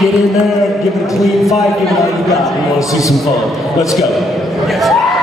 Get in there, give it a clean fight, give it all you got. We want to see some fun. Let's go. Gotta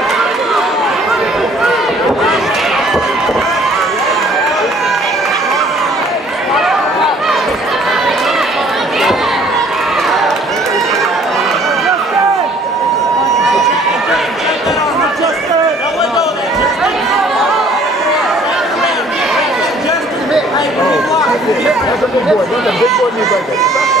Это другой. Ну, другой не пойдет.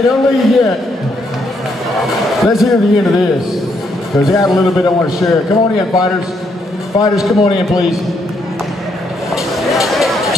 Hey, don't leave yet. Let's hear the end of this. Because I got a little bit I want to share. Come on in, fighters. Fighters, come on in, please.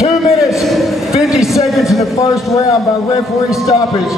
Two minutes, 50 seconds in the first round by referee stoppage.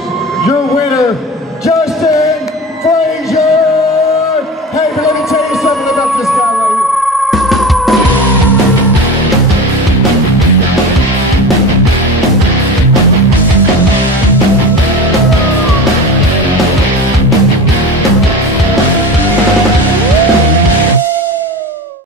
Your winner